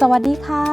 สวัสดีค่ะ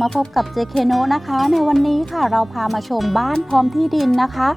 มาพบกับเจเคโนนะคะ ในวันนี้ค่ะเราพามาชมบ้านพร้อมที่ดินนะคะ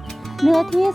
เนื้อที่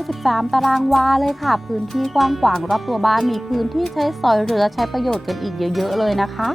213 ตารางวาเลยค่ะ พื้นที่กว้างขวางรอบตัวบ้านมีพื้นที่ใช้สอยเรือใช้ประโยชน์กันอีกเยอะ ๆ เลยนะคะ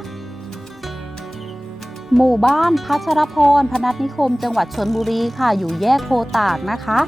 หมู่บ้านพัชรพร พนัสนิคม จังหวัดชนบุรีค่ะ อยู่แยกโพตากนะคะ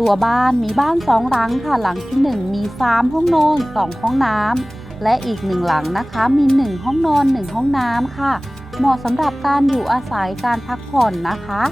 ตัวบ้านมีบ้านสองหลังค่ะ หลังที่ 1 มี 3 ห้องนอน 2 ห้องน้ำและอีกหนึ่งหลังนะคะมี 1 ห้องนอน 1 ห้องน้ำค่ะ เหมาะสำหรับการอยู่อาศัยการพักผ่อนนะคะ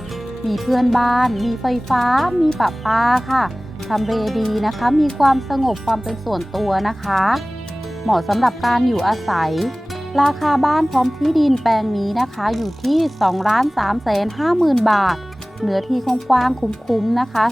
มีเพื่อนบ้าน มีไฟฟ้า มีปะปาค่ะทำเลดีนะคะ มีความสงบความเป็นส่วนตัวนะคะ เหมาะสำหรับการอยู่อาศัย ราคาบ้านพร้อมที่ดินแปลงนี้นะคะอยู่ที่2ล้าน3แสน5หมื่นบาทเนื้อที่กว้างๆคุ้มๆนะคะ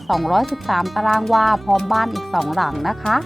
213 ตารางวา พร้อมบ้านอีก 2 หลังนะคะ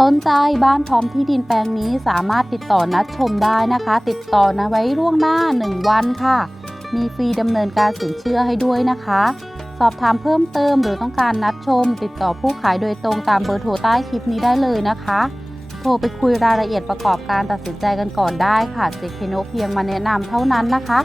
สนใจบ้านพร้อมที่ดินแปลงนี้สามารถติดต่อนัดชมได้นะคะ ติดต่อนะไว้ล่วงหน้า 1 วันค่ะ มีฟรีดำเนินการสินเชื่อให้ด้วยนะคะ สอบถามเพิ่มเติมหรือต้องการนัดชม ติดต่อผู้ขายโดยตรงตามเบอร์โทรใต้คลิปนี้ได้เลยนะคะ โทรไปคุยรายละเอียดประกอบการตัดสินใจกันก่อนได้ค่ะเจเคโนเพียงมาแนะนำเท่านั้นนะคะ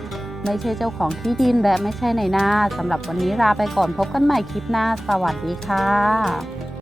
ไม่ใช่เจ้าของที่ดินและไม่ใช่ในหน้าสำหรับวันนี้ลาไปก่อนพบกันใหม่คลิปหน้า สวัสดีค่ะ